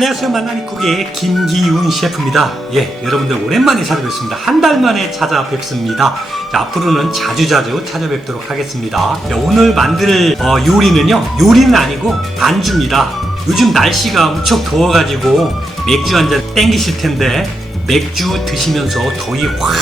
안녕하세요. 만나니국의 김기훈 셰프입니다. 예 여러분들 오랜만에 찾아뵙습니다. 한 달 만에 찾아뵙습니다. 자, 앞으로는 자주자주 찾아뵙도록 하겠습니다. 자, 오늘 만들 어, 요리는요 요리는 아니고 안주입니다. 요즘 날씨가 엄청 더워가지고 맥주 한 잔 땡기실 텐데 맥주 드시면서 더위 확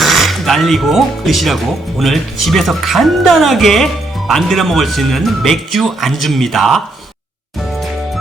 날리고 드시라고 오늘 집에서 간단하게 만들어 먹을 수 있는 맥주 안주입니다.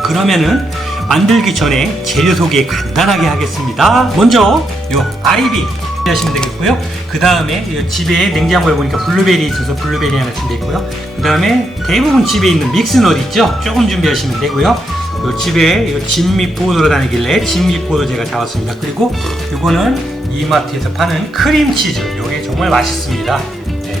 그러면은 만들기 전에 재료 소개 간단하게 하겠습니다. 먼저 요 아이비 하시면 되겠고요. 그 다음에 집에 냉장고에 보니까 블루베리 있어서 블루베리 하나 준비했고요. 그 다음에 대부분 집에 있는 믹스넛 있죠? 조금 준비하시면 되고요. 요 집에 요 진미포도로 다니길래 진미포도 제가 잡았습니다. 그리고 요거는 이마트에서 파는 크림치즈. 요게 정말 맛있습니다. 네,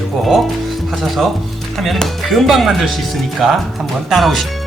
요거 하셔서 하면 금방 만들 수 있으니까 한번 따라오시죠.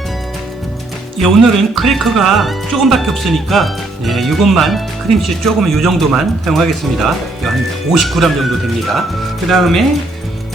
예, 오늘은 크래커가 조금밖에 없으니까 예, 이것만 크림치즈 조금 이 정도만 사용하겠습니다. 예, 한 50g 정도 됩니다. 그 다음에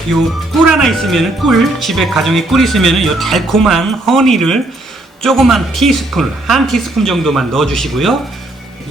요꿀 하나 있으면 꿀 집에 가정에 꿀 있으면 요 달콤한 허니를 조그만 티스푼 한 티스푼 정도만 넣어주시고요.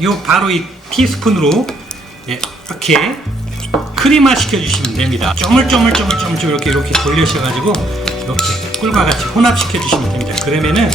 요 바로 이 티스푼으로 예, 이렇게 크림화 시켜주시면 됩니다. 쪼물쪼물쪼물쪼물 이렇게 이렇게 돌려셔가지고 이렇게 꿀과 같이 혼합시켜 주시면 됩니다. 그러면은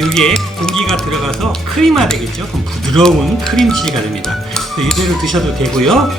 여기에 고기가 들어가서 크림화 되겠죠? 그럼 부드러운 크림치즈가 됩니다. 이대로 드셔도 되고요.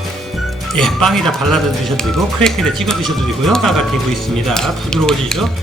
예, 빵에다 발라서 드셔도 되고 크래커에다 찍어 드셔도 되고요. 가가 되고 있습니다. 부드러워지죠?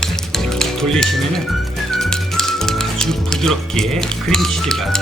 돌리시면은 아주 부드럽게 크림치즈가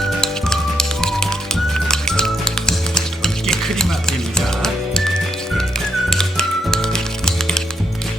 이렇게 크림화 됩니다.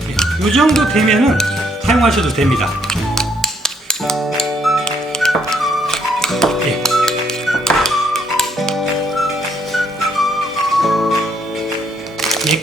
예, 이 정도 되면은 사용하셔도 됩니다.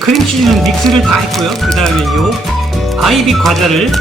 크림치즈는 믹스를 다 했고요. 그 다음에 요 아이비 과자를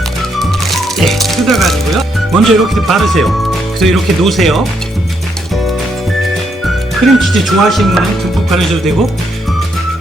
예, 뜯어가지고요. 먼저 이렇게 바르세요. 그래서 이렇게 놓으세요. 크림치즈 좋아하시는 분은 듬뿍 바르셔도 되고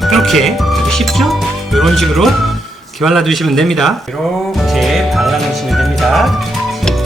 이렇게 쉽죠? 이런 식으로 이렇게 발라 두시면 됩니다. 이렇게 발라 놓으시면 됩니다.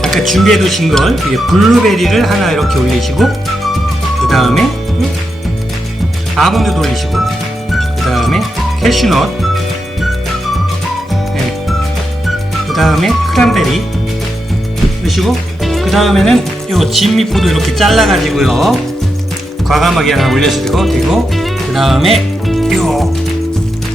아까 준비해 두신 걸 블루베리를 하나 이렇게 올리시고 그 다음에 아몬드 돌리시고 그 다음에 캐슈넛. 네. 그 다음에 크란베리. 넣으시고 그 다음에는 요 진미포도 이렇게 잘라 가지고요. 과감하게 하나 올려주시고 되고 그 다음에 요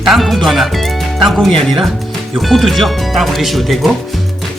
땅콩도 하나. 땅콩이 아니라 요 호두죠? 딱 올리시고 되고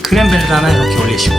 크랜베리도 하나 이렇게 올리시고.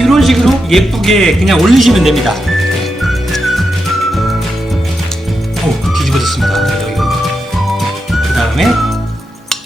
이런 식으로 예쁘게 그냥 올리시면 됩니다 오 뒤집어졌습니다 여기 그 다음에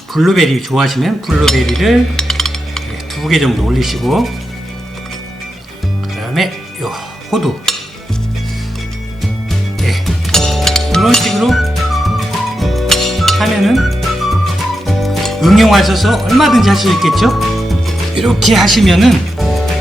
블루베리 좋아하시면 블루베리를 두 개 정도 올리시고 그 다음에 요 호두 네. 이런 식으로 하면은 응용하셔서 얼마든지 할 수 있겠죠? 이렇게 하시면은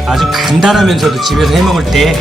아주 간단하면서도 집에서 해 먹을 때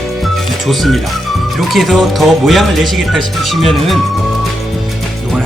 좋습니다. 이렇게 해서 더 모양을 내시겠다 싶으시면은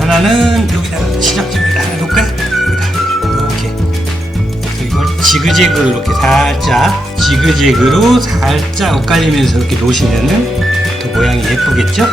하나는 여기다가 시작점에다 하나 놓을까요? 여기다 이렇게 이걸 지그재그로 이렇게 살짝 지그재그로 살짝 엇갈리면서 이렇게 놓으시면은 더 모양이 예쁘겠죠?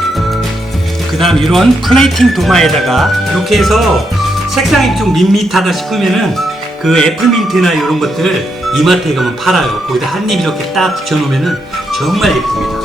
그 다음 이런 플레이팅 도마에다가 이렇게 해서 색상이 좀 밋밋하다 싶으면은 그 애플민트나 이런 것들을 이마트에 가면 팔아요. 거기다 한 입 이렇게 딱 붙여놓으면은 정말 예쁩니다.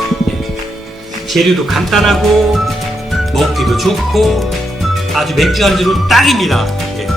예. 재료도 간단하고 먹기도 좋고 아주 맥주 안주로 딱입니다. 예.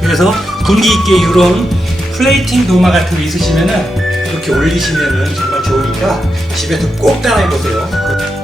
그래서 분기 있게 이런 플레이팅 도마 같은 거 있으시면은 이렇게 올리시면은 정말 좋으니까 집에서 꼭 따라해보세요.